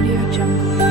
Audio Jungle.